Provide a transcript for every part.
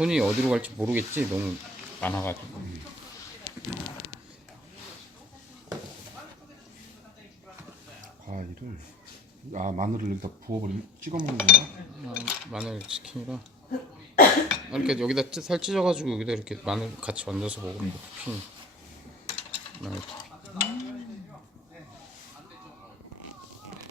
손이 어디로 갈지 모르겠지. 너무 많아가지고. 과일을? 아 마늘을 여기다 부어버리면 찍어 먹는 건가? 아, 마늘 치킨이라. 아, 이렇게 여기다 찌- 살 찢어가지고 여기다 이렇게 마늘 같이 얹어서 먹으면 피 마늘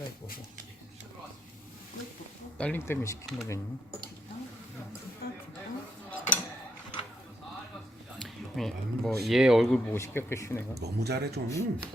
아이고 딸링 때문에 시킨 거잖니 뭐얘 얼굴 보고 시켰겠슈 내가 너무 잘해 좀. 먹다.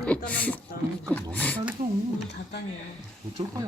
그러니까 너무 잘해 좀. 자단이야. 어쩔 거야.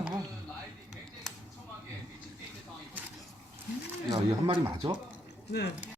야, 이한 마리 맞아? 네.